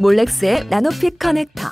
Molex의 Nano-Fit 커넥터.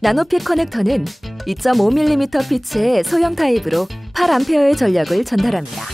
Nano-Fit 커넥터는 2.5mm 피치의 소형 타입으로 8A의 전력을 전달합니다.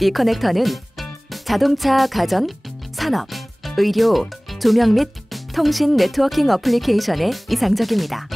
이 커넥터는 자동차, 가전, 산업, 의료, 조명 및 통신 네트워킹 어플리케이션에 이상적입니다.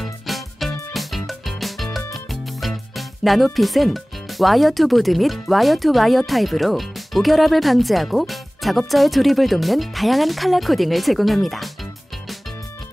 나노핏은 와이어 투 보드 및 와이어 투 와이어 타입으로 오결합을 방지하고 작업자의 조립을 돕는 다양한 칼라 코딩을 제공합니다.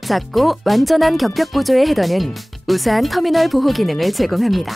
작고 완전한 격벽 구조의 헤더는 우수한 터미널 보호 기능을 제공합니다.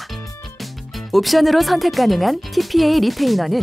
옵션으로 선택 가능한 TPA retainer는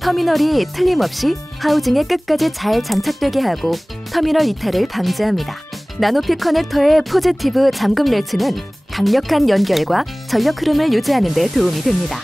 터미널이 틀림없이 하우징의 끝까지 잘 장착되게 하고 터미널 이탈을 방지합니다. Nano-Fit 커넥터의 positive 잠금 latch는 강력한 연결과 전력 흐름을 유지하는 데 도움이 됩니다.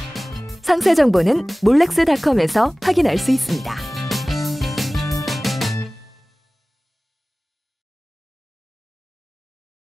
상세 정보는 몰렉스닷컴에서 확인할 수 있습니다.